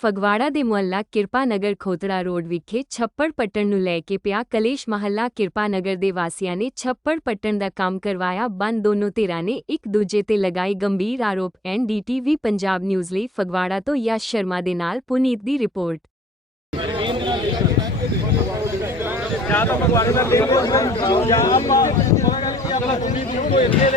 ਫਗਵਾੜਾ ਦੇ ਮੁਹੱਲਾ ਕਿਰਪਾ ਨਗਰ ਖੋਤੜਾ ਰੋਡ ਵਿਖੇ ਛੱਪੜ ਪੱਟਣ ਨੂੰ ਲੈ ਕੇ ਪਿਆ ਕਲੇਸ਼ ਮਹੱਲਾ ਕਿਰਪਾ ਨਗਰ ਦੇ ਵਾਸੀਆਂ ਨੇ ਛੱਪੜ ਪੱਟਣ ਦਾ ਕੰਮ ਕਰਵਾਇਆ, ਬੰਦ ਦੋਨੋਂ ਧਿਰਾਂ ਨੇ ਇੱਕ ਦੂਜੇ ਤੇ ਲਗਾਏ ਗੰਭੀਰ ਆਰੋਪ ਐਨਡੀਟੀਵੀ ਪੰਜਾਬ ਨਿਊਜ਼ ਲਈ ਫਗਵਾੜਾ ਤੋਂ ਯਸ਼ ਸ਼ਰਮਾ ਦੇ ਨਾਲ ਪੁਨੀਤ ਦੀ ਰਿਪੋਰਟ।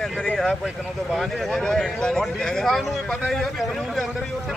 ਅੰਦਰ ਹੀ ਆ ਕੋਈ ਕਾਨੂੰਨ ਤੋਂ ਬਾਹਰ ਨਹੀਂ ਹੈਗਾ ਹੁਣ ਡੀਸੀ ਸਾਹਿਬ ਨੂੰ ਵੀ ਪਤਾ ਹੀ ਹੈ ਵੀ ਕਾਨੂੰਨ ਦੇ ਅੰਦਰ ਹੀ ਉੱਥੇ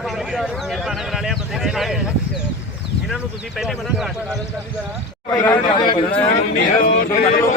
ਪਾਣਾ ਕਰਾ ਲਿਆ ਬੰਦੇ ਨੇ ਇਹਨਾਂ ਨੂੰ ਤੁਸੀਂ ਪਹਿਲੇ ਮਨਾ ਕਰਾ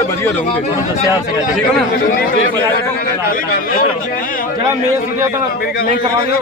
ਵਧੀਆ ਰਹੋਗੇ ਦੱਸਿਆ ਸੀਗਾ ਜੀ। ਜਿਹੜਾ ਮੇਨ ਸੁਣਿਆ ਤਾਂ ਲਿੰਕ ਦਿਓ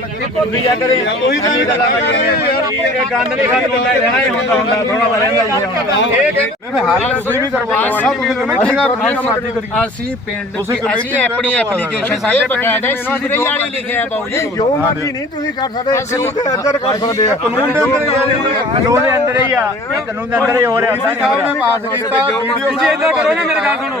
ਵੀ ਕਰੇ ਉਹੀ ਤਾਂ ਵੀ ਗੱਲਾਂ ਇਹ ਗੰਦ ਨਹੀਂ ਖਾਣ ਦਿੰਦਾ ਰਹਿਣਾ ਹੀ ਹੁੰਦਾ ਹੁੰਦਾ ਥੋੜਾ ਰਹਿੰਦਾ ਜੀ ਹਾਲ ਤੁਸੀਂ ਵੀ ਕਰਵਾਉਣਾ ਨਾ ਤੁਸੀਂ ਕਮੇਟੀ ਦਾ ਅਸੀਂ ਪਿੰਡ ਅਸੀਂ ਆਪਣੀ ਐਪਲੀਕੇਸ਼ਨ ਸਾਡੇ ਬਕਾਇਦਾ ਸੀਵਰੇਜ ਵਾਲੀ ਲਿਖਿਆ ਬਾਊ ਜੀ ਜੋ ਮਰਜ਼ੀ ਨਹੀਂ ਤੁਸੀਂ ਕਰ ਸਕਦੇ ਦੇ ਅੰਦਰ ਕਰ ਸਕਦੇ ਆ ਕਾਨੂੰਨ ਦੇ ਅੰਦਰ ਹੀ ਆ ਕਾਨੂੰਨ ਦੇ ਅੰਦਰ ਹੀ ਆ ਕਾਨੂੰਨ ਦੇ ਅੰਦਰ ਹੀ ਹੋ ਰਿਹਾ ਸਾਹਿਬ ਨੇ ਪਾਸ ਕੀਤਾ ਵੀਡੀਓ ਤੁਸੀਂ ਏਦਾਂ ਕਰੋ ਨਾ ਮੇਰੇ ਗੱਲ ਸੁਣੋ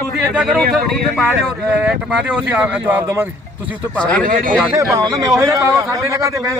ਤੁਸੀਂ ਏਦਾਂ ਕਰੋ ਉੱਥੇ ਉੱਥੇ ਪਾ ਦਿਓ ਐਕਟ ਪਾ ਦਿਓ ਅਸੀਂ ਆ- ਜਵਾਬ ਦੇਵਾਂਗੇ ਤੁਸੀਂ ਉੱਥੇ ਪਾ ਦਿਓ ਉੱਥੇ ਪਾਓ ਨਾ ਮੈਂ ਉਹੀ ਪਾਓ ਸਾਡੇ ਲਗਾ ਤੇ ਬਹਿ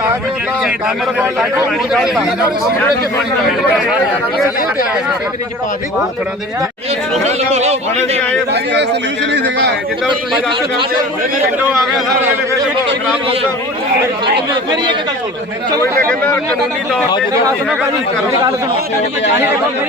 ਇਹ ਸੋਲੂਸ਼ਨ ਹੀ ਸੀਗਾ ਜਿੱਦਾਂ ਤੁਸੀਂ ਗੱਲ ਕਰਦੇ ਪਿੰਡੋਂ ਆ ਗਿਆ ਸਾਰੇ ਨੇ ਫਿਰ ਖਰਾਬ ਹੋ ਗਿਆ ਮੇਰੀ ਇੱਕ ਗੱਲ ਸੁਣ ਕੋਈ ਤਾਂ ਕਹਿੰਦਾ ਕਾਨੂੰਨੀ ਤੌਰ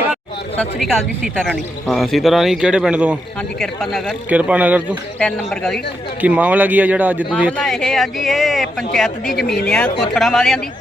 ਤੇ ਸਤਿ ਸ੍ਰੀ ਅਕਾਲ ਜੀ ਸੀਤਾ ਰਾਣੀ। ਹਾਂ ਸੀਤਾ ਰਾਣੀ ਕਿਹੜੇ ਪਿੰਡ ਤੋਂ ਹਾਂਜੀ ਕਿਰਪਾ ਨਗਰ ਕਿਰਪਾ ਨਗਰ ਤੋਂ? 3 ਨੰਬਰ ਗਲੀ। ਕੀ ਮਾਮਲਾ ਕੀ ਆ ਜਿਹੜਾ ਅੱਜ ਤੁਸੀਂ ਮਾਮਲਾ ਇਹ ਆ ਜੀ ਇਹ ਪੰਚਾਇਤ ਦੀ ਜ਼ਮੀਨ ਆ ਕੋਥੜਾ ਵਾਲਿਆਂ ਦੀ।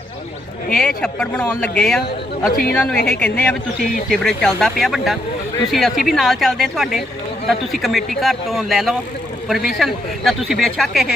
ਇਹ ਛੱਪੜ ਬਣਾਉਣ ਲੱਗੇ ਆ। ਅਸੀਂ ਇਹਨਾਂ ਨੂੰ ਇਹ ਕਹਿੰਦੇ ਆ ਵੀ ਤੁਸੀਂ ਸੀਵਰੇਜ ਚੱਲਦਾ ਪਿਆ ਵੱਡਾ। ਤੁਸੀਂ ਅਸੀਂ ਵੀ ਨਾਲ ਚੱਲਦੇ ਤੁਹਾਡੇ। ਤਾਂ ਤੁਸੀਂ ਕਮੇਟੀ ਘਰ ਤੋਂ ਲੈ ਲਓ ਪਰਮਿਸ਼ਨ ਤਾਂ ਤੁਸੀਂ ਬੇਸ਼ੱਕ ਇਹ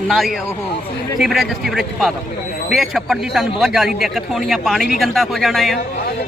ਨਾਲ ਉਹ ਸੀਵਰੇਜ ਸੀਵਰੇਜ ਚ ਪਾ ਦਿਓ। ਵੀ ਇਹ ਛੱਪੜ ਦੀ ਸਾਨੂੰ ਬਹੁਤ ਜ਼ਿਆਦਾ ਦਿੱਕਤ ਹੋਣੀ ਆ ਪਾਣੀ ਵੀ ਗੰਦਾ ਹੋ ਜਾਣਾ ਆ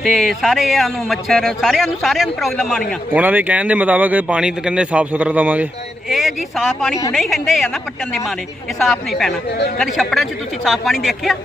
ਤੇ ਸਾਰਿਆਂ ਨੂੰ ਮੱਛਰ ਸਾਰਿਆਂ ਨੂੰ ਸਾਰਿਆਂ ਨੂੰ ਪ੍ਰੋਬਲਮ ਆਣੀ ਆ ਉਹਨਾਂ ਦੇ ਕਹਿਣ ਦੇ ਮੁਤਾਬਕ ਪਾਣੀ ਤਾਂ ਕਹਿੰਦੇ ਸਾਫ਼ ਸੁਥਰਾ ਦਵਾਂਗੇ। ਇਹ ਜੀ ਸਾਫ਼ ਪਾਣੀ ਹੁਣੇ ਹੀ ਕਹਿੰਦੇ ਆ ਨਾ ਪੱਟਣ ਦੇ ਮਾਰੇ ਇਹ ਸਾਫ਼ ਨਹੀਂ ਪੈਣਾ। ਕਦੇ ਛੱਪੜਾਂ 'ਚ ਤੁਸੀਂ ਸਾਫ਼ ਪਾਣੀ ਦੇਖਿਆ?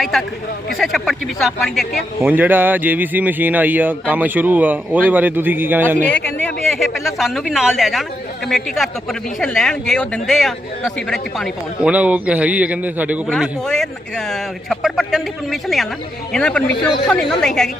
ਅਜੇ ਤੱਕ ਕਿਸੇ ਛੱਪੜ 'ਚ ਵੀ ਸਾਫ਼ ਪਾਣੀ ਦੇਖਿਆ? ਹੁਣ ਜਿਹੜਾ ਜੀਵੀਸੀ ਮਸ਼ੀਨ ਆਈ ਆ ਕੰਮ ਸ਼ੁਰੂ ਆ ਉਹਦੇ ਬਾਰੇ ਤੁਸੀਂ ਕੀ ਕਹਿਣਾ ਅਸੀਂ ਚਾਹੁੰਦੇ? ਇਹ ਕਹਿੰਦੇ ਆ ਵੀ ਇਹ ਪਹਿਲਾਂ ਸਾਨੂੰ ਵੀ ਨਾਲ ਲੈ ਜਾਣ। ਕਮੇਟੀ ਘਰ ਤੋਂ ਪਰਮਿਸ਼ਨ ਲੈਣ ਜੇ ਉਹ ਦਿੰਦੇ ਆ ਤਾਂ ਸੀਵਰੇਜ 'ਚ ਪਾਣੀ ਪਾਉਣ। ਉਹਨਾਂ ਕਿ ਹੈਗੀ ਆ ਕਹਿੰਦੇ ਸਾਡੇ ਕੋਲ ਪਰਮਿਸ਼ਨ ਇਹ, ਅਹ, ਛੱਪੜ ਪੱਟਣ ਦੀ ਪਰਮਿਸ਼ਨ ਆ ਨਾ ਇਹਨਾਂ ਪਰਮਿਸ਼ਨ ਉੱਥੋਂ ਨਹੀਂ ਨਾ ਲਈ ਹੈਗੀ।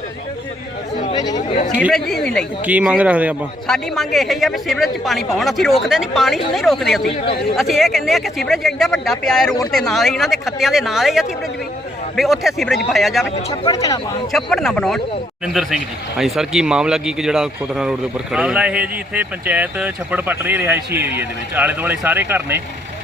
ਸੀਵਰੇਜ ਦੀ ਨਹੀਂ ਲਈ। ਕੀ ਮੰਗ ਰੱਖਦੇ ਆਪਾਂ? ਸਾਡੀ ਮੰਗ ਇਹ ਹੀ ਆ ਵੀ ਸੀਵਰੇਜ 'ਚ ਪਾਣੀ ਪਾਉਣ। ਅਸੀਂ ਰੋਕਦੇ ਨਹੀਂ ਪਾਣੀ ਨੂੰ ਨਹੀਂ ਰੋਕਦੇ ਅਸੀਂ। ਅਸੀਂ ਇਹ ਕਹਿੰਦੇ ਆ ਕਿ ਸੀਵਰੇਜ ਐਡਾ ਵੱਡਾ ਪਿਆ ਹੈ ਰੋਡ ਦੇ ਨਾਲ ਹੀ, ਇਹਨਾਂ ਦੇ ਖੱਤਿਆਂ ਦੇ ਨਾਲ ਹੀ ਆ ਸੀਵਰੇਜ ਵੀ ਵੀ ਉੱਥੇ ਸੀਵਰੇਜ ਪਾਇਆ ਜਾਵੇ। ਛੱਪੜ ਚ ਨਾ ਪਾਉਣ। ਛੱਪੜ ਨਾ ਬਣਾਉਣ। ਨਿੰਦਰ ਸਿੰਘ ਜੀ। ਹਾਂਜੀ ਸਰ ਕੀ ਮਾਮਲਾ ਕੀ ਕਿ ਜਿਹੜਾ ਖੋਦਰਾ ਰੋਡ ਦੇ ਉੱਪਰ ਖੜੇ ਮਾਮਲਾ ਇਹ ਜੀ ਇੱਥੇ ਪੰਚਾਇਤ ਛੱਪੜ ਪੱਟ ਰਹੀ ਰਿਹਾਇਸ਼ੀ ਏਰੀਆ ਦੇ ਵਿੱਚ। ਆਲੇ ਦੁਆਲੇ ਸਾਰੇ ਘਰ ਨੇ।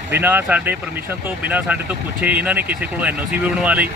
ਬਿਨਾਂ ਸਾਡੇ ਪਰਮਿਸ਼ਨ ਤੋਂ ਬਿਨਾਂ ਸਾਡੇ ਤੋਂ ਪੁੱਛੇ ਇਹਨਾਂ ਨੇ ਕਿਸੇ ਕੋਲੋਂ ਐਨਓਸੀ ਵੀ ਬਣਵਾ ਲਈ।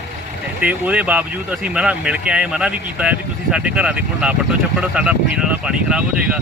ਤੇ ਉਹਦੇ ਬਾਵਜੂਦ ਅਸੀਂ ਮਨਾ ਮਿਲ ਕੇ ਆਏ, ਮਨਾ ਵੀ ਕੀਤਾ ਹੈ ਵੀ ਤੁਸੀਂ ਸਾਡੇ ਘਰਾਂ ਦੇ ਕੋਲ ਨਾ ਪੱਟੋ ਛੱਪੜ, ਸਾਡਾ ਪੀਣ ਵਾਲਾ ਪਾਣੀ ਖਰਾਬ ਹੋ ਜਾਏਗਾ।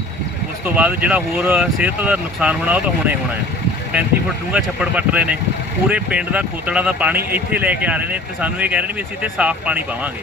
ਉਸ ਤੋਂ ਬਾਅਦ ਜਿਹੜਾ ਹੋਰ ਸਿਹਤ ਦਾ ਨੁਕਸਾਨ ਹੋਣਾ, ਉਹ ਤਾਂ ਹੋਣਾ ਹੀ ਹੋਣਾ ਹੈ। 35 ਫੁੱਟ ਡੂੰਘਾ ਛੱਪੜ ਪੱਟ ਰਹੇ ਨੇ। ਪੂਰੇ ਪਿੰਡ ਦਾ ਖੋਤੜਾ ਦਾ ਪਾਣੀ ਇੱਥੇ ਲੈ ਕੇ ਆ ਰਹੇ ਨੇ ਤੇ ਸਾਨੂੰ ਇਹ ਕਹਿ ਰਹੇ ਨੇ ਵੀ ਅਸੀਂ ਇੱਥੇ ਸਾਫ਼ ਪਾਣੀ ਪਾਵਾਂਗੇ।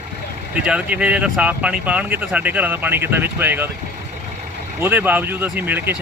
ਤੇ ਜਦ ਕਿ ਫਿਰ ਅਗਰ ਸਾਫ਼ ਪਾਣੀ ਪਾਉਣਗੇ ਤਾਂ ਸਾਡੇ ਘਰਾਂ ਦਾ ਪਾਣੀ ਕਿੱਦਾਂ ਵਿੱਚ ਪਏਗਾ ਉਹਦੇ? ਉਹਦੇ ਬਾਵਜੂਦ ਅਸੀਂ ਮਿਲ ਕੇ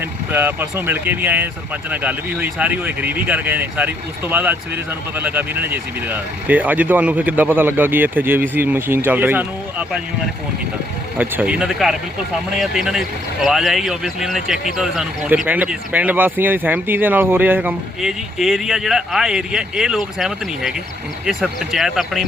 ਪਰਸੋਂ ਮਿਲ ਕੇ ਵੀ ਆਏ ਸਰਪੰਚ ਨਾਲ ਗੱਲ ਵੀ ਹੋਈ ਸਾਰੀ ਉਹ ਐਗਰੀ ਵੀ ਕਰ ਗਏ ਨੇ ਸਾਰੀ ਉਸ ਤੋਂ ਬਾਅਦ ਅੱਜ ਸਵੇਰੇ ਸਾਨੂੰ ਪਤਾ ਲੱਗਾ ਵੀ ਇਹਨਾਂ ਨੇ ਜੀਸੀਬੀ ਲਗਾ ਦਿੱਤੀ। ਤੇ ਅੱਜ ਤੁਹਾਨੂੰ ਫਿਰ ਕਿੱਦਾਂ ਪਤਾ ਲੱਗਾ ਕਿ ਇੱਥੇ ਜੀਵੀਸੀ ਮਸ਼ੀਨ ਚੱਲ ਰਹੀ? ਸਾਨੂੰ ਆਪਾਂ ਜੀ ਉਹਨਾਂ ਨੇ ਫੋਨ ਕੀਤਾ। ਅੱਛਾ ਜੀ। ਇਹਨਾਂ ਦੇ ਘਰ ਬਿਲਕੁਲ ਸਾਹਮਣੇ ਆ ਤੇ ਇਹਨਾਂ ਨੇ ਆਵਾਜ਼ ਆਏਗੀ ਆਬਵੀਅਸਲੀ ਇਹਨਾਂ ਨੇ ਚੈੱਕ ਕੀਤਾ ਤੇ ਸਾਨੂੰ ਫੋਨ ਕੀਤਾ ਪਿੰਡ ਪਿੰਡ ਵਾਸੀਆਂ ਦੀ ਸਹਿਮਤੀ ਦੇ ਨਾਲ ਹੋ ਰਿਹਾ ਇਹ ਕੰਮ? ਇਹ ਜੀ ਏਰੀਆ ਜਿਹੜਾ ਆ ਏਰੀਆ ਇਹ ਲੋਕ ਸਹਿਮਤ ਨਹੀਂ ਹੈਗੇ। ਇਹ ਪੰਚਾਇਤ ਆਪਣੀ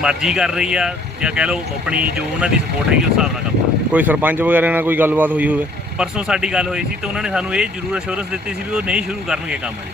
ਮਰਜ਼ੀ ਕਰ ਰਹੀ ਆ ਜਾਂ ਕਹਿ ਲਓ ਆਪਣੀ ਜੋ ਉਹਨਾਂ ਦੀ ਸਪੋਰਟ ਹੈਗੀ ਉਸ ਹਿਸਾਬ ਨਾਲ ਕੰਮ ਕੋਈ ਸਰਪੰਚ ਵਗੈਰਾ ਨਾਲ ਕੋਈ ਗੱਲਬਾਤ ਹੋਈ ਹੋਵੇ? ਪਰਸੋਂ ਸਾਡੀ ਗੱਲ ਹੋਈ ਸੀ ਤੇ ਉਹਨਾਂ ਨੇ ਸਾਨੂੰ ਇਹ ਜ਼ਰੂਰ ਅਸ਼ੋਰੈਂਸ ਦਿੱਤੀ ਸੀ ਵੀ ਉਹ ਨਹੀਂ ਸ਼ੁਰੂ ਕਰਨਗੇ ਕੰਮ ਅਜੇ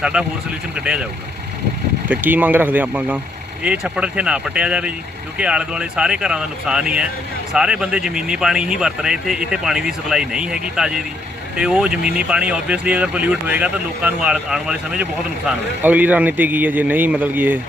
ਸਾਡਾ ਹੋਰ ਸੋਲੂਸ਼ਨ ਕੱਢਿਆ ਜਾਊਗਾ। ਤੇ ਕੀ ਮੰਗ ਰੱਖਦੇ ਆਪਾਂ ਗਾ ਇਹ ਛੱਪੜ ਇੱਥੇ ਨਾ ਪੱਟਿਆ ਜਾਵੇ ਜੀ ਕਿਉਂਕਿ ਆਲੇ ਦੁਆਲੇ ਸਾਰੇ ਘਰਾਂ ਦਾ ਨੁਕਸਾਨ ਹੀ ਹੈ। ਸਾਰੇ ਬੰਦੇ ਜ਼ਮੀਨੀ ਪਾਣੀ ਹੀ ਵਰਤ ਰਹੇ ਇੱਥੇ ਇੱਥੇ ਪਾਣੀ ਦੀ ਸਪਲਾਈ ਨਹੀਂ ਹੈਗੀ ਤਾਜ਼ੇ ਦੀ। ਤੇ ਉਹ ਜ਼ਮੀਨੀ ਪਾਣੀ ਆਬਵੀਅਸਲੀ ਅਗਰ ਪੋਲਿਊਟ ਹੋਏਗਾ ਤਾਂ ਲੋਕਾਂ ਨੂੰ ਆਲ- ਆਉਣ ਵਾਲੇ ਸਮੇਂ 'ਚ ਬਹੁਤ ਨੁਕਸਾਨ ਹੋਏਗਾ। ਅਗਲੀ ਰਣਨੀਤੀ ਕੀ ਹੈ ਜੇ ਨਹੀਂ ਮਤਲਬ ਕਿ ਇਹ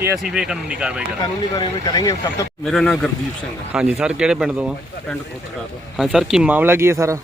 ਇਹ ਅਸੀਂ ਵੀ ਕਾਨੂੰਨੀ ਕਾਰਵਾਈ ਕਰਾਂਗੇ। ਕਾਨੂੰਨੀ ਕਾਰਵਾਈ ਕਰਾਂਗੇ। ਸਭ ਤੋਂ ਮੇਰਾ ਨਾਮ ਗੁਰਦੀਪ ਸਿੰਘ ਹੈ। ਹਾਂਜੀ ਸਰ ਕਿਹੜੇ ਪਿੰਡ ਤੋਂ ਆ? ਪਿੰਡ ਕੋਟੜਾ ਤੋਂ। ਹਾਂ ਸਰ ਕੀ ਮਾਮਲਾ ਕੀ ਹੈ ਸਰ?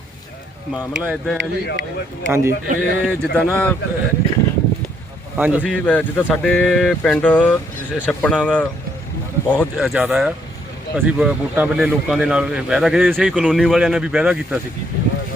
ਮਾਮਲਾ ਇਦਾਂ ਹੈ ਜੀ। ਹਾਂਜੀ। ਇਹ ਜਿੱਦਾਂ ਨਾ ਹਾਂਜੀ। ਅਸੀਂ ਜਿੱਦਾਂ ਸਾਡੇ ਪਿੰਡ ਛ- ਛੱਪੜਾਂ ਦਾ ਬਹੁਤ ਜ਼ਿਆਦਾ ਆ। ਅਸੀਂ ਵੋਟਾਂ ਵੇਲੇ ਲੋਕਾਂ ਦੇ ਨਾਲ ਵਾਅਦਾ ਕੀਤਾ ਇਸੇ ਕਲੋਨੀ ਵਾਲਿਆਂ ਨੇ ਵੀ ਵਾਅਦਾ ਕੀਤਾ ਸੀ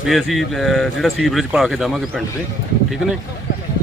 ਵੀ ਅਸੀਂ ਜਿਹੜਾ ਸੀਵਰੇਜ ਪਾ ਕੇ ਦੇਵਾਂਗੇ ਪਿੰਡ ਦੇ। ਠੀਕ ਨੇ?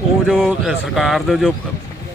ਉਹ ਜੋ ਸਰਕਾਰ ਦਾ ਜੋ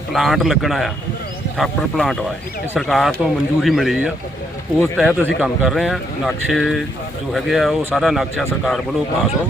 ਪਲਾਂਟ ਲੱਗਣਾ ਆ ਥਾਪਰ ਪਲਾਂਟ ਵਾ ਇਹ। ਸਰਕਾਰ ਤੋਂ ਮਨਜ਼ੂਰੀ ਮਿਲੀ ਆ। ਉਸ ਤਹਿਤ ਅਸੀਂ ਕੰਮ ਕਰ ਰਹੇ ਆ। ਨਕਸ਼ੇ ਜੋ ਹੈਗੇ ਆ ਉਹ ਸਾਰਾ ਨਕਸ਼ਾ ਸਰਕਾਰ ਵੱਲੋਂ ਪਾਸ ਹੋ।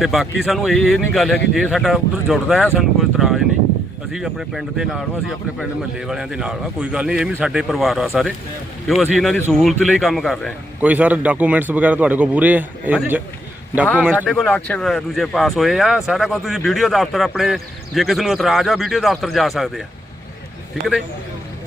ਤੇ ਬਾਕੀ ਸਾਨੂੰ ਇਹ ਇਹ ਨਹੀਂ ਗੱਲ ਹੈ ਕਿ ਜੇ ਸਾਡਾ ਉਧਰ ਜੁੜਦਾ ਹੈ ਸਾਨੂੰ ਕੋਈ ਇਤਰਾਜ਼ ਨਹੀਂ। ਅਸੀਂ ਆਪਣੇ ਪਿੰਡ ਦੇ ਨਾਲ ਹਾਂ ਅਸੀਂ ਆਪਣੇ ਪਿੰਡ ਮਹੱਲੇ ਵਾਲਿਆਂ ਦੇ ਨਾਲ ਹਾਂ ਕੋਈ ਗੱਲ ਨਹੀਂ ਇਹ ਵੀ ਸਾਡੇ ਪਰਿਵਾਰ ਆ ਸਾਰੇ। ਕਿਉਂ ਅਸੀਂ ਇਹਨਾਂ ਦੀ ਸਹੂਲਤ ਲਈ ਕੰਮ ਕਰ ਰਹੇ ਹਾਂ। ਕੋਈ ਸਰ ਡਾਕੂਮੈਂਟਸ ਵਗੈਰਾ ਤੁਹਾਡੇ ਕੋਲ ਪੂਰੇ? ਹਾਂ, ਸਾਡੇ ਡਾਕੂਮੈਂਟ ਕੋਲ ਨਕਸ਼ੇ ਦੂਜੇ ਪਾਸ ਹੋਏ ਆ। ਸਾਰਾ ਕੁਝ ਤੁਸੀਂ ਵੀਡੀਓ ਦਫ਼ਤਰ ਆਪਣੇ ਜੇ ਕਿਸੇ ਨੂੰ ਇਤਰਾਜ਼ ਆ ਵੀਡੀਓ ਦਫ਼ਤਰ ਜਾ ਸਕਦੇ ਆ। ਠੀਕ ਹੈ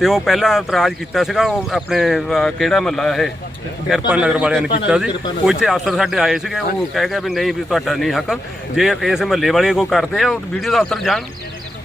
ਤੇ ਉਹ ਪਹਿਲਾਂ ਇਤਰਾਜ਼ ਕੀਤਾ ਸੀਗਾ ਉਹ ਆਪਣੇ ਅਹ, ਕਿਹੜਾ ਮਹੱਲਾ ਇਹ? ਕਿਰਪਾ ਨਗਰ ਵਾਲਿਆਂ ਨੇ ਕੀਤਾ ਸੀ। ਉਹ ਇੱਥੇ ਅਫਸਰ ਸਾਡੇ ਆਏ ਸੀਗੇ ਉਹ ਕਹਿ ਗਏ ਵੀ ਨਹੀਂ ਵੀ ਤੁਹਾਡਾ ਨਹੀਂ ਹੱਕ। ਜੇ ਇਸ ਮਹੱਲੇ ਵਾਲੇ ਕੋਈ ਕਰਦੇ ਆ ਉਹ ਵੀਡੀਓ ਦਫ਼ਤਰ ਜਾਣ।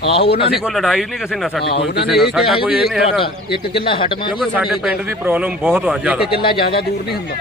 ਆਹੋ ਉਹਨਾਂ ਨੇ ਅਸੀਂ ਕੋਈ ਲੜਾਈ ਨਹੀਂ ਕਿਸੇ ਨਾਲ ਸਾਡੀ ਕੋਈ ਉਹਨਾਂ ਕਿਸੇ ਨੇ ਨਾਲ। ਇਹ ਕਿਹਾ ਸਾਡਾ ਕੋਈ ਇਹ ਨਹੀਂ ਹੈਗਾ। ਤੁਹਾਡਾ ਇੱਕ ਕਿੱਲਾ ਹਟਵਾ ਕਿਉਂਕਿ ਸਾਡੇ ਪਿੰਡ ਦੀ ਪ੍ਰੋਬਲਮ ਬਹੁਤ ਆ ਜ਼ਿਆਦਾ। ਇੱਕ ਕਿੱਲਾ ਜ਼ਿਆਦਾ ਦੂਰ ਨਹੀਂ ਹੁੰਦਾ।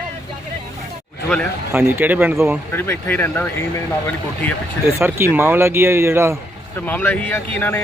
ਉਜਵਲ ਆ ਹਾਂਜੀ ਕਿਹੜੇ ਪਿੰਡ ਤੋਂ ਆ? ਫਿਰ ਮੈਂ ਇੱਥੇ ਹੀ ਰਹਿੰਦਾ ਇਹ ਮੇਰੇ ਨਾਲ ਵਾਲੀ ਕੋਠੀ ਹੈ ਪਿੱਛੇ। ਤੇ ਸਰ ਕੀ ਮਾਮਲਾ ਕੀ ਹੈ ਜਿਹੜਾ ਤੇ ਮਾਮਲਾ ਇਹੀ ਆ ਕਿ ਇਹਨਾਂ ਨੇ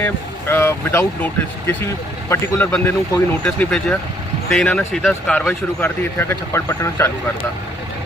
ਵਿਦਆਊਟ ਨੋਟਿਸ ਕਿਸੇ ਵੀ ਪਾਰਟਿਕੂਲਰ ਬੰਦੇ ਨੂੰ ਕੋਈ ਨੋਟਿਸ ਨਹੀਂ ਭੇਜਿਆ ਤੇ ਇਹਨਾਂ ਨੇ ਸਿੱਧਾ ਕਾਰਵਾਈ ਸ਼ੁਰੂ ਕਰਤੀ ਇੱਥੇ ਆ ਕੇ ਛੱਪੜ ਪੱਟਣਾ ਚਾਲੂ ਕਰਤਾ।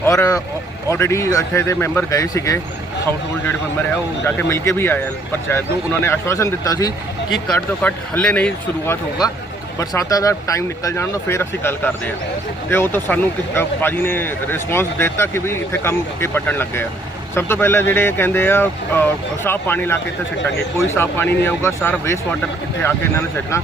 ਔਰ ਆਲਰੇਡੀ ਇੱਥੇ ਦੇ ਮੈਂਬਰ ਗਏ ਸੀਗੇ ਹਾਊਸ ਹੋਲਡ ਜਿਹੜੇ ਮੈਂਬਰ ਆ ਉਹ ਜਾ ਕੇ ਮਿਲ ਕੇ ਵੀ ਆਏ ਪੰਚਾਇਤ ਨੂੰ। ਉਹਨਾਂ ਨੇ ਆਸ਼ਵਾਸਨ ਦਿੱਤਾ ਸੀ ਕਿ ਘੱਟ ਤੋਂ ਘੱਟ ਹੱਲੇ ਨਹੀਂ ਸ਼ੁਰੂਆਤ ਹੋਊਗਾ ਬਰਸਾਤਾਂ ਦਾ ਟਾਈਮ ਨਿਕਲ ਜਾਣ ਤੋਂ ਫਿਰ ਅਸੀਂ ਗੱਲ ਕਰਦੇ ਹਾਂ ਤੇ ਉਹ ਤੋਂ ਸਾਨੂੰ ਕਿਸ- ਅ, ਨੇ ਰਿਸਪੌਂਸ ਦਿੱਤਾ ਕਿ ਵੀ ਇੱਥੇ ਕੰਮ ਕੇ ਪੱਟਣ ਲੱਗੇ ਆ। ਸਭ ਤੋਂ ਪਹਿਲਾਂ ਜਿਹੜੇ ਕਹਿੰਦੇ ਆ ਅ, ਸਾਫ਼ ਪਾਣੀ ਲਾ ਕੇ ਇੱਥੇ ਸਿੱਟਾਂਗੇ। ਕੋਈ ਸਾਫ਼ ਪਾਣੀ ਨਹੀਂ ਆਊਗਾ ਸਾਰਾ ਵੇਸਟ ਵਾਟਰ ਇੱਥੇ ਆ ਕੇ ਇਹਨਾਂ ਨੇ ਸਿੱਟਣਾ।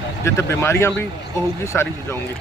ਜਿੱਥੇ ਬਿਮਾਰੀਆਂ ਵੀ ਹੋਊਗੀ ਸਾਰੀ ਚੀਜ਼ਾਂ ਹੋਊਗੀ।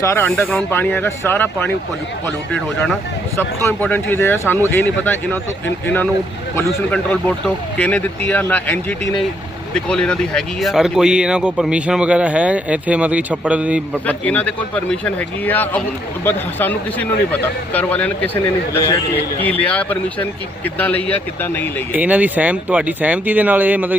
ਸਾਰਾ ਅੰਡਰਗਰਾਉਂਡ ਪਾਣੀ ਆਏਗਾ ਸਾਰਾ ਪਾਣੀ ਪੋਲੂਟਡ ਹੋ ਜਾਣਾ। ਸਭ ਤੋਂ ਇੰਪੋਰਟੈਂਟ ਚੀਜ਼ ਇਹ ਹੈ ਸਾਨੂੰ ਇਹ ਨਹੀਂ ਪਤਾ ਇਹਨਾਂ ਤੋਂ ਇਨ- ਇਹਨਾਂ ਨੂੰ ਪੋਲੂਸ਼ਨ ਕੰਟਰੋਲ ਬੋਰਡ ਤੋਂ ਕਿਹਨੇ ਦਿੱਤੀ ਆ ਨਾ ਐਨਜੀਟੀ ਨੇ ਦੇ ਕੋਲ ਇਹਨਾਂ ਦੀ ਹੈਗੀ ਆ? ਸਰ ਕੋਈ ਇਹਨਾਂ ਕੋਲ ਪਰਮਿਸ਼ਨ ਵਗੈਰਾ ਹੈ? ਇੱਥੇ ਮਤਲਬ ਕਿ ਛੱਪੜ ਦੀ ਸਰ, ਇਹਨਾਂ ਦੇ ਕੋਲ ਪਰਮਿਸ਼ਨ ਹੈਗੀ ਆ ਅਬ ਬਟ ਸਾਨੂੰ ਕਿਸੇ ਨੂੰ ਨਹੀਂ ਪਤਾ। ਘਰ ਵਾਲਿਆਂ ਨੇ ਕਿਸੇ ਨੇ ਨਹੀਂ ਦੱਸਿਆ ਕਿ ਕੀ ਲਿਆ ਪਰਮਿਸ਼ਨ ਕਿ ਕਿੱਦਾਂ ਲਈ ਆ ਕਿੱਦਾਂ ਨਹੀਂ ਲਈ ਆ। ਇਹਨਾਂ ਦੀ ਸਹਿਮ ਤੁਹਾਡੀ ਸਹਿਮਤੀ ਦੇ ਨਾਲ ਇਹ ਮਤਲਬ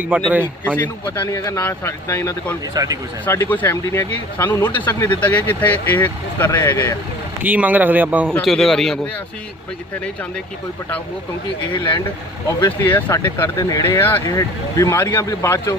ਕਿ ਪੱਟ ਰਹੇ? ਨਹੀਂ, ਕਿਸੇ ਹਾਂਜੀ। ਨੂੰ ਪਤਾ ਨਹੀਂ ਹੈਗਾ ਨਾ ਸਾ- ਨਾ ਇਹਨਾਂ ਦੇ ਕੋਲ ਸਾਡੀ ਕੋਈ ਸਾਡੀ ਕੋਈ ਸਹਿਮਤੀ ਨਹੀਂ ਹੈਗੀ। ਸਾਨੂੰ ਨੋਟਿਸ ਤੱਕ ਨਹੀਂ ਦਿੱਤਾ ਗਿਆ ਕਿ ਇੱਥੇ ਇਹ ਕਰ ਰਹੇ ਹੈਗੇ ਆ। ਕੀ ਮੰਗ ਰੱਖਦੇ ਆਪਾਂ ਉੱਚ ਅਧਿਕਾਰੀਆਂ ਕੋਲ? ਅਸੀਂ ਵੀ ਇੱਥੇ ਨਹੀਂ ਚਾਹੁੰਦੇ ਕਿ ਕੋਈ ਪਟਾਓ ਹੋ ਕਿਉਂਕਿ ਇਹ ਲੈਂਡ ਆਬਵੀਅਸਲੀ ਹੈ ਸਾਡੇ ਘਰ ਦੇ ਨੇੜੇ ਆ। ਇਹ ਬਿਮਾਰੀਆਂ ਵੀ ਬਾਅਦ ਚੋਂ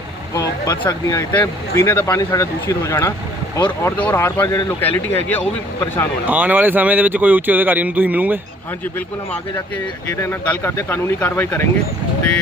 ਵੱਧ ਸਕਦੀਆਂ। ਇੱਥੇ ਪੀਣੇ ਦਾ ਪਾਣੀ ਸਾਡਾ ਦੂਸ਼ਿਤ ਹੋ ਜਾਣਾ। ਔਰ ਔਰ ਔਰ ਆਰ ਪਾਰ ਜਿਹੜੇ ਲੋਕੈਲਿਟੀ ਹੈਗੀ ਆ ਉਹ ਵੀ ਪਰੇਸ਼ਾਨ ਹੋਣਾ। ਆਉਣ ਵਾਲੇ ਸਮੇਂ ਦੇ ਵਿੱਚ ਕੋਈ ਉੱਚ ਅਧਿਕਾਰੀ ਨੂੰ ਤੁਸੀਂ ਮਿਲੂਗੇ? ਹਾਂਜੀ ਬਿਲਕੁਲ ਹਮ ਆਗੇ ਜਾ ਕੇ ਇਹਦੇ ਨਾਲ ਗੱਲ ਕਰਦੇ ਕਾਨੂੰਨੀ ਕਾਰਵਾਈ ਕਰਾਂਗੇ। ਤੇ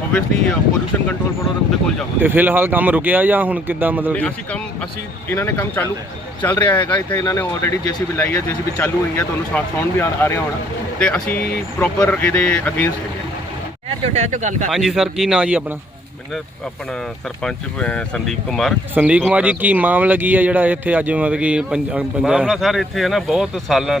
ਆਬਵੀਅਸਲੀ ਪੋਲੂਸ਼ਨ ਕੰਟਰੋਲ ਬੋਰਡ ਉਹਦੇ ਕੋਲ ਜਾਵਾਂਗੇ। ਤੇ ਫਿਲਹਾਲ ਕੰਮ ਰੁਕਿਆ ਜਾਂ ਹੁਣ ਕਿੱਦਾਂ ਮਤਲਬ ਤੇ ਕਿ ਅਸੀਂ ਕੰਮ ਅਸੀਂ ਇਹਨਾਂ ਨੇ ਕੰਮ ਚਾਲੂ ਚੱਲ ਰਿਹਾ ਹੈਗਾ ਇੱਥੇ ਇਹਨਾਂ ਨੇ ਆਲਰੇਡੀ ਜੀਸੀਬੀ ਲਾਈ ਹੈ ਜੀਸੀਬੀ ਚਾਲੂ ਹੋਈ ਹੈ ਤੁਹਾਨੂੰ ਸਾਊਂਡ ਵੀ ਆ ਆ ਰਿਹਾ ਹੋਣਾ ਤੇ ਅਸੀਂ ਪ੍ਰੋਪਰ ਇਹਦੇ ਅਗੇਂਸਟ ਹੈਗੇ ਹਾਂ। ਠਹਿਰ ਜੋ ਠਹਿਰ ਜੋ ਗੱਲ ਕਰ। ਹਾਂਜੀ ਸਰ ਕੀ ਨਾਂ ਜੀ ਆਪਣਾ? ਮੈਨੂੰ ਆਪਣਾ ਸਰਪੰਚ ਅਹ, ਸੰਦੀਪ ਕੁਮਾਰ। ਸੰਦੀਪ ਕੁਮਾਰ ਜੀ ਕੀ ਮਾਮਲਾ ਕੀ ਹੈ ਜਿਹੜਾ ਇੱਥੇ ਅੱਜ ਮਤਲਬ ਕਿ ਪੰਜ- ਪੰਜਾਬ ਮਾਮਲਾ ਸਰ ਇੱਥੇ ਹੈ ਨਾ ਬਹੁਤ ਸਾਲਾਂ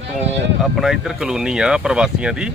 ਤੋਂ ਆਪਣਾ ਇੱਧਰ ਕਲੋਨੀ ਆ ਪ੍ਰਵਾਸੀਆਂ ਦੀ।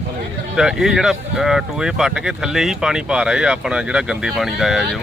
ਤਾਂ ਇਹ ਜਿਹੜਾ ਅਹ, ਟੋਏ ਪੱਟ ਕੇ ਥੱਲੇ ਹੀ ਪਾਣੀ ਪਾ ਰਹੇ ਆ ਆਪਣਾ ਜਿਹੜਾ ਗੰਦੇ ਪਾਣੀ ਦਾ ਆ ਜੋ।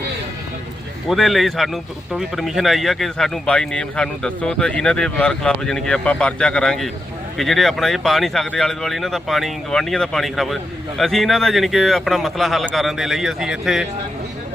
ਉਹਦੇ ਲਈ ਸਾਨੂੰ ਉੱਤੋਂ ਵੀ ਪਰਮਿਸ਼ਨ ਆਈ ਆ ਕਿ ਸਾਨੂੰ ਬਾਈ ਨੇਮ ਸਾਨੂੰ ਦੱਸੋ ਤਾਂ ਇਹਨਾਂ ਦੇ ਵਾਰ ਖਿਲਾਫ ਜਾਣੀ ਕਿ ਆਪਾਂ ਪਰਚਾ ਕਰਾਂਗੇ ਕਿ ਜਿਹੜੇ ਆਪਣਾ ਇਹ ਪਾ ਨਹੀਂ ਸਕਦੇ ਆਲੇ ਦੁਆਲੇ, ਇਹਨਾਂ ਦਾ ਪਾਣੀ ਗਵਾਂਢੀਆਂ ਦਾ ਪਾਣੀ ਖਰਾਬ ਹੋ- ਅਸੀਂ ਇਹਨਾਂ ਦਾ ਜਾਣੀ ਕਿ ਆਪਣਾ ਮਸਲਾ ਹੱਲ ਕਰਨ ਦੇ ਲਈ ਅਸੀਂ ਇੱਥੇ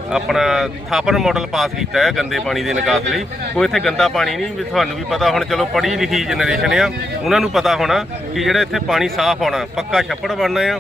ਆਪਣਾ ਥਾਪਰ ਮਾਡਲ ਪਾਸ ਕੀਤਾ ਹੈ ਗੰਦੇ ਪਾਣੀ ਦੇ ਨਿਕਾਸ ਲਈ। ਕੋਈ ਇੱਥੇ ਗੰਦਾ ਪਾਣੀ ਨਹੀਂ, ਵੀ ਤੁਹਾਨੂੰ ਵੀ ਪਤਾ ਹੁਣ ਚਲੋ ਪੜ੍ਹੀ ਲਿਖੀ ਜਨਰੇਸ਼ਨ ਆ, ਉਹਨਾਂ ਨੂੰ ਪਤਾ ਹੋਣਾ ਕਿ ਜਿਹੜਾ ਇੱਥੇ ਪਾਣੀ ਸਾਫ਼ ਹੋਣਾ ਪੱਕਾ ਛੱਪੜ ਬਣਨਾ ਆ।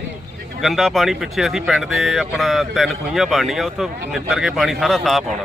ਗੰਦਾ ਪਾਣੀ ਪਿੱਛੇ ਅਸੀਂ ਪਿੰਡ ਦੇ ਆਪਣਾ ਤਿੰਨ ਖੂਹੀਆਂ ਬਣਨੀਆਂ, ਉੱਥੋਂ ਨਿੱਤਰ ਕੇ ਪਾਣੀ ਸਾਰਾ ਸਾਫ਼ ਆਉਣਾ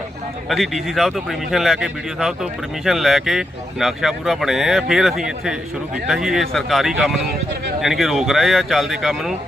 ਅਸੀਂ ਡੀਸੀ ਸਾਹਿਬ ਤੋਂ ਪਰਮਿਸ਼ਨ ਲੈ ਕੇ ਵੀਡੀਓ ਸਾਹਿਬ ਤੋਂ ਪਰਮਿਸ਼ਨ ਲੈ ਕੇ ਨਕਸ਼ਾ ਪੂਰਾ ਬਣਾਏ ਆ ਫਿਰ ਅਸੀਂ ਇੱਥੇ ਸ਼ੁਰੂ ਕੀਤਾ ਸੀ, ਇਹ ਸਰਕਾਰੀ ਕੰਮ ਨੂੰ ਯਾਨੀ ਕਿ ਰੋਕ ਰਹੇ ਆ, ਚੱਲਦੇ ਕੰਮ ਨੂੰ।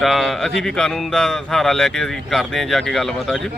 ਤਾਂ ਅਸੀਂ ਵੀ ਕਾਨੂੰਨ ਦਾ ਸਹਾਰਾ ਲੈ ਕੇ ਅਸੀਂ ਕਰਦੇ ਹਾਂ ਜਾ ਕੇ ਗੱਲਬਾਤ ਅੱਜ।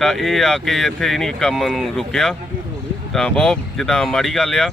ਤਾਂ ਇਹ ਆ ਕੇ ਇੱਥੇ ਨਹੀਂ ਕੰਮ ਨੂੰ ਰੁਕਿਆ। ਤਾਂ ਬਹੁਤ ਜਿੱਦਾਂ ਮਾੜੀ ਗੱਲ ਆ।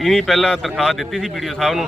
ਇਹਨੀ ਪਹਿਲਾਂ ਦਰਖਾਸਤ ਦਿੱਤੀ ਸੀ ਵੀਡੀਓ ਸਾਹਿਬ ਨੂੰ।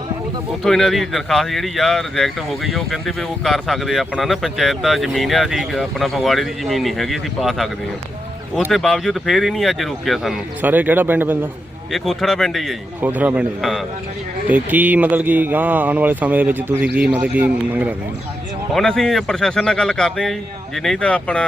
ਉੱਥੋਂ ਇਹਨਾਂ ਦੀ ਦਰਖਾਸਤ ਜਿਹੜੀ ਆ ਰਿਜੈਕਟ ਹੋ ਗਈ। ਉਹ ਕਹਿੰਦੇ ਵੀ ਉਹ ਕਰ ਸਕਦੇ ਆ ਆਪਣਾ ਨਾ ਪੰਚਾਇਤ ਦਾ ਜ਼ਮੀਨ ਆ ਅਸੀਂ ਆਪਣਾ ਫਗਵਾੜੇ ਦੀ ਜ਼ਮੀਨ ਨਹੀਂ ਹੈਗੀ ਅਸੀਂ ਪਾ ਸਕਦੇ ਹਾਂ ਉਸ ਦੇ ਬਾਵਜੂਦ ਫੇਰ ਹੀ ਨਹੀਂ ਅੱਜ ਰੋਕਿਆ ਸਾਨੂੰ। ਸਾਰੇ ਕਿਹੜਾ ਪਿੰਡ ਪੈਂਦਾ? ਇਹ ਖੋਥੜਾ ਪਿੰਡ ਹੀ ਹੈ ਜੀ। ਖੋਥਰਾ ਪਿੰਡ। ਹਾਂ। ਤੇ ਕੀ ਮਤਲਬ ਕਿ ਗਾਂ ਆਉਣ ਵਾਲੇ ਸਮੇਂ ਦੇ ਵਿੱਚ ਤੁਸੀਂ ਕੀ ਮਤਲਬ ਕੀ ਮੰਗ ਰੱਖਦੇ ਹੋ? ਹੁਣ ਅਸੀਂ ਪ੍ਰਸ਼ਾਸਨ ਨਾਲ ਗੱਲ ਕਰਦੇ ਹਾਂ ਜੀ। ਜੇ ਨਹੀਂ ਤਾਂ ਆਪਣਾ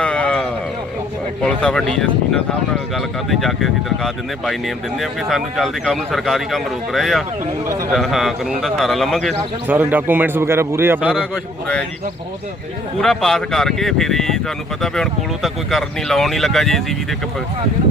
ਪੁਲਿਸ ਸਾਹਿਬ ਡੀਐਸਪੀ ਨਾਲ ਸਾਹਿਬ ਨਾਲ ਗੱਲ ਕਰਦੇ ਜਾ ਕੇ ਅਸੀਂ ਦਰਖਾਸਤ ਦਿੰਦੇ ਬਾਈ ਨੇਮ ਦਿੰਦੇ ਆ ਕਿ ਸਾਨੂੰ ਚੱਲਦੇ ਕੰਮ ਨੂੰ ਸਰਕਾਰੀ ਕੰਮ ਰੋਕ ਰਹੇ ਆ। ਤਾਂ ਹਾਂ ਕਾਨੂੰਨ ਦਾ ਸਹਾਰਾ ਲਵਾਂਗੇ ਸਰ ਡਾਕੂਮੈਂਟਸ ਵਗੈਰਾ ਪੂਰੇ ਆਪਣੇ ਸਾਰਾ ਕੁਝ ਪੂਰਾ ਹੈ ਜੀ। ਪੂਰਾ ਪਾਸ ਕਰਕੇ ਫਿਰ ਹੀ ਤੁਹਾਨੂੰ ਪਤਾ ਵੀ ਹੁਣ ਕੋਲੋਂ ਤਾਂ ਕੋਈ ਕਰ ਨਹੀਂ ਲਾਉਣ ਨਹੀਂ ਲੱਗਾ ਜੀਸੀਬੀ ਦੇ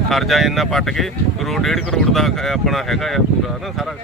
ਖਰਚਾ ਇੰਨਾ ਪੱਟ ਕੇ ਕਰੋੜ ਡੇਢ ਕਰੋੜ ਦਾ ਆਪਣਾ ਹੈਗਾ ਆ ਪੂਰਾ ਨਾ ਸਾਰਾ।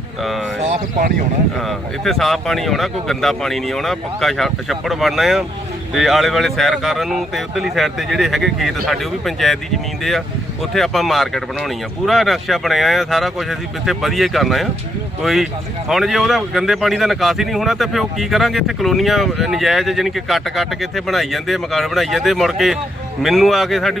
ਤਾਂ ਸਾਫ਼ ਪਾਣੀ ਆਉਣਾ। ਹਾਂ ਇੱਥੇ ਸਾਫ਼ ਪਾਣੀ ਆਉਣਾ ਕੋਈ ਗੰਦਾ ਪਾਣੀ ਨਹੀਂ ਆਉਣਾ ਪੱਕਾ ਛ- ਛੱਪੜ ਬਣਨਾ ਆ। ਤੇ ਆਲੇ ਦੁਆਲੇ ਸੈਰ ਕਰਨ ਨੂੰ ਤੇ ਉਧਰਲੀ ਸਾਈਡ ਤੇ ਜਿਹੜੇ ਹੈਗੇ ਖੇਤ ਸਾਡੇ ਉਹ ਵੀ ਪੰਚਾਇਤ ਦੀ ਜ਼ਮੀਨ ਦੇ ਆ। ਉੱਥੇ ਆਪਾਂ ਮਾਰਕੀਟ ਬਣਾਉਣੀ ਆ। ਪੂਰਾ ਨਕਸ਼ਾ ਬਣਿਆ ਆ ਸਾਰਾ ਕੁਝ ਅਸੀਂ ਇੱਥੇ ਵਧੀਆ ਹੀ ਕਰਨਾ ਆ। ਕੋਈ ਹੁਣ ਜੇ ਉਹਦਾ ਗੰਦੇ ਪਾਣੀ ਦਾ ਨਿਕਾਸ ਹੀ ਨਹੀਂ ਹੋਣਾ ਤਾਂ ਫਿਰ ਉਹ ਕੀ ਕਰਾਂਗੇ? ਇੱਥੇ ਕਲੋਨੀਆਂ ਅਹ, ਨਜਾਇਜ਼ ਜਾਣੀ ਕਿ ਕੱਟ ਕੱਟ ਕੇ ਇੱਥੇ ਬਣਾਈ ਜਾਂਦੇ ਆ, ਮਕਾਨ ਬਣਾਈ ਜਾਂਦੇ ਮੁੜ ਕੇ ਮੈਨੂੰ ਆ ਕੇ ਸਾਡੀ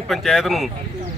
ਪੰਚਾਇਤ ਨੂੰ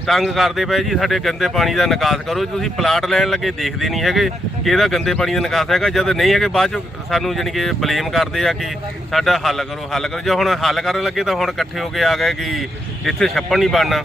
ਤੰਗ ਕਰਦੇ ਪਏ ਜੀ, ਸਾਡੇ ਗੰਦੇ ਪਾਣੀ ਦਾ ਨਿਕਾਸ ਕਰੋ। ਤੁਸੀਂ ਪਲਾਟ ਲੈਣ ਲੱਗੇ, ਦੇਖਦੇ ਨਹੀਂ ਹੈਗੇ ਕਿ ਇਹਦਾ ਗੰਦੇ ਪਾਣੀ ਦਾ ਨਿਕਾਸ ਹੈਗਾ। ਜਦ ਨਹੀਂ ਹੈਗੇ, ਬਾਅਦ ਚ ਸਾਨੂੰ ਜਾਣੀ ਕਿ ਬਲੇਮ ਕਰਦੇ ਆ ਕਿ ਸਾਡਾ ਹੱਲ ਕਰੋ ਹੱਲ ਕਰੋ। ਜੇ ਹੁਣ ਹੱਲ ਕਰਨ ਲੱਗੇ ਤਾਂ ਹੁਣ ਇਕੱਠੇ ਹੋ ਕੇ ਆ ਗਏ ਕਿ ਇੱਥੇ ਛੱਪਣ ਨਹੀਂ ਬਣਨਾ।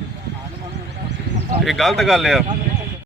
ਇਹ ਗਲਤ ਗੱਲ ਆ।